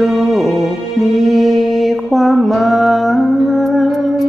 โลกมีความหมาย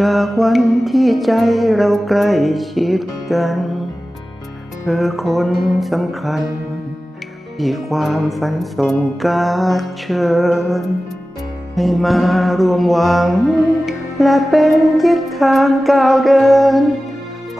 จากวันที่ใจเราใกล้ชิดกัน เธอคนสำคัญ ที่ความฝันส่งการเชิญ ให้มารวมหวัง และเป็นทิศทางก้าวเดิน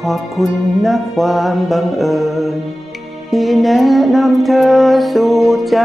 ขอบคุณนะความบังเอิญ ที่แนะนำเธอสู่ใจ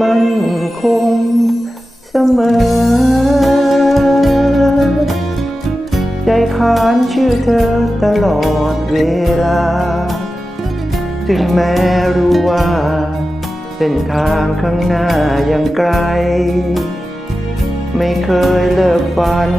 มันคงเสมอใจขานชื่อเธอตลอดเวลา ถึงแม้รู้ว่า เส้นทางข้างหน้ายังไกล ไม่เคยเลิกฝัน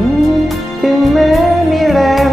ถึงแม้มีแรง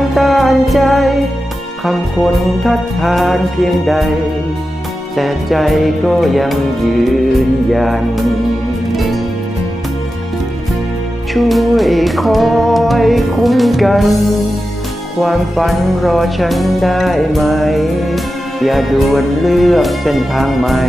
คนทัดทานเพียงใด แต่ใจก็ยังยืนยัน ช่วยคอยคุ้มกัน ความฝันรอฉันได้ไหม อย่าด่วนเลือกเส้นทางใหม่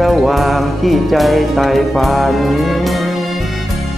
ระหว่างที่ใจไต่ฝัน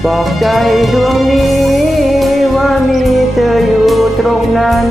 บอกใจดวงนี้ว่ามีเธออยู่ตรงนั้น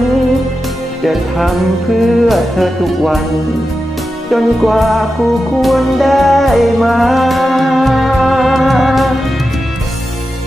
จะทำเพื่อเธอทุกวัน จนกว่าคู่ควรได้มา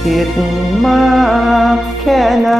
ผิดมากแค่ไหน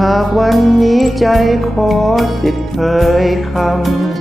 หากวันนี้ใจขอสิทธิ์เผยค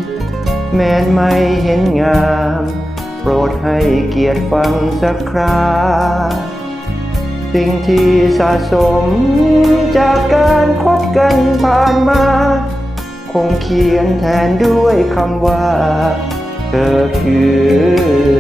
ำ แม้นไม่เห็นงาม โปรดให้เกียรติฟังสักครา สิ่งที่สะสมจากการคบกันผ่านมา คงเขียนแทนด้วยคำว่า เธอคือ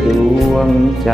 ดวงใจ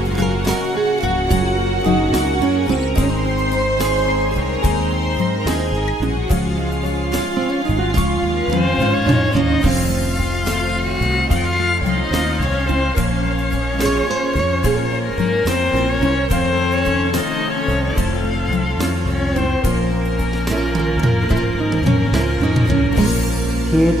ผิด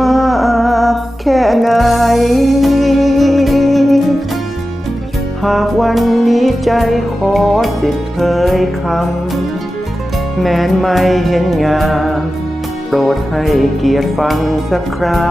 มากแค่ไหน หากวันนี้ใจขอสิทธิ์เผยคำ แม้นไม่เห็นงาม โปรดให้เกียรติฟังสักครา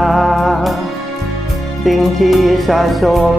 สิ่งที่สะสม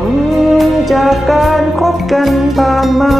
จากการคบกันผ่านมา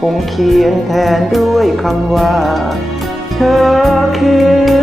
คงเขียนแทนด้วยคำว่า เธอคื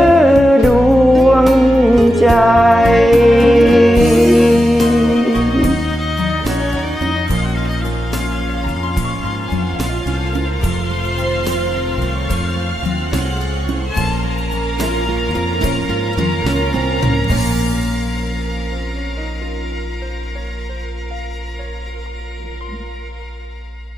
อ